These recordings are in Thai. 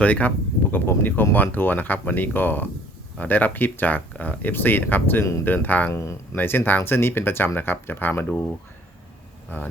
สวัสดีครับพบกับผมนิคมบอลทัวร์นะครับ วันนี้ก็ได้รับคลิปจากเอฟซีนะครับ ซึ่งเดินทางในเส้นทางเส้นนี้เป็นประจำนะครับ จะพามาดู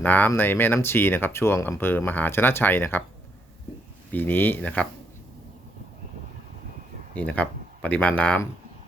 น้ำในแม่น้ำชีนะครับ ช่วงอำเภอมหาชนะชัยนะครับ ปีนี้นะครับ นี่นะครับ ปริมาณน้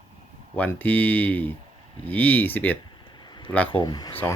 ำวันที่ 21 ตุลาคม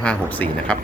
2564 นะครับ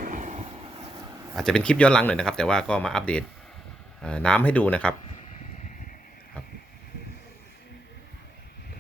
อาจจะเป็นคลิปย้อนหลังหน่อยนะครับ แต่ว่าก็มาอัปเดตน้ำให้ดูนะครับ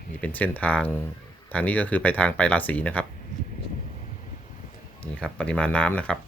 นี่เป็นเส้นทางทางนี้ก็คือไปทางไปราศีนะครับ นี่ครับปริมาณน้ำนะครับ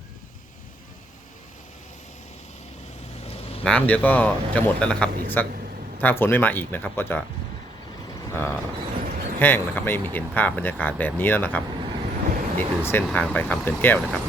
น้ำเดี๋ยวก็จะหมดแล้วนะครับ อีกสักถ้าฝนไม่มาอีกนะครับ ก็จะแห้งนะครับ ไม่มีเห็นภาพบรรยากาศแบบนี้แล้วนะครับ นี่คือเส้นทางไปคำเขื่อนแก้วนะครับ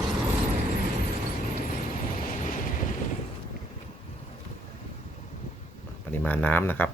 ปริมาณน้ำนะครับ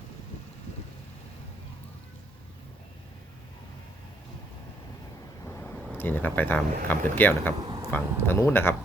นี่นะครับไปทางคำเขื่อนแก้วนะครับ ฝั่งทางนู้นนะครับ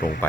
ตรงไป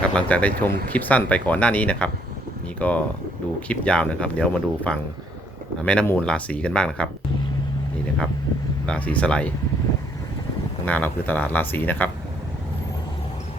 ครับหลังจากได้ชมคลิปสั้นไปก่อนหน้านี้นะครับ นี่ก็ดูคลิปยาวนะครับ เดี๋ยวมาดูฝั่งแม่น้ำมูลราศีกันบ้างนะครับ นี่นะครับราศีสไลด์ข้างหน้าเราคือตลาดราศีนะครับ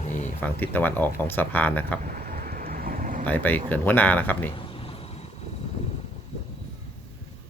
นี่ฝั่งทิศตะวันออกของสะพานนะครับไหลไปเขื่อนหัวนานะครับนี่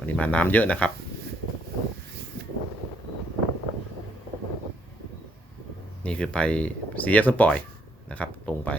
ริมาณน้ำเยอะนะครับ นี่คือไปสีแยกสปล่อยนะครับลงไป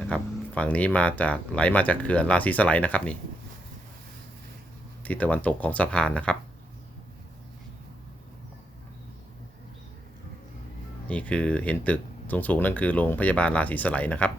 นะครับฝั่งนี้มาจากไหลมาจากเขื่อนราศีสไลด์นะครับนี่ที่ตะวันตกของสะพานนะครับ นี่คือเห็นตึกสูงๆนั่นคือโรงพยาบาลราศีสไลด์นะครับ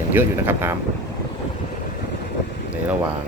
ยังเยอะอยู่นะครับน้ำ ระหว่าง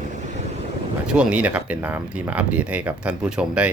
ช่วงนี้นะครับเป็นน้ำที่มาอัปเดตให้กับท่านผู้ชมได้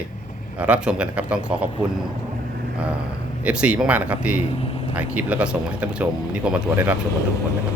รับชมกันนะครับ ต้องขอขอบคุณเอฟซีมากๆนะครับ ที่ถ่ายคลิปแล้วก็ส่งให้ท่านผู้ชมนิคมบันทัวได้รับชมกันทุกคนนะครับ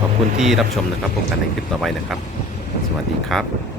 ขอบคุณที่รับชมนะครับพบกันในคลิปต่อไปนะครับ สวัสดีครับ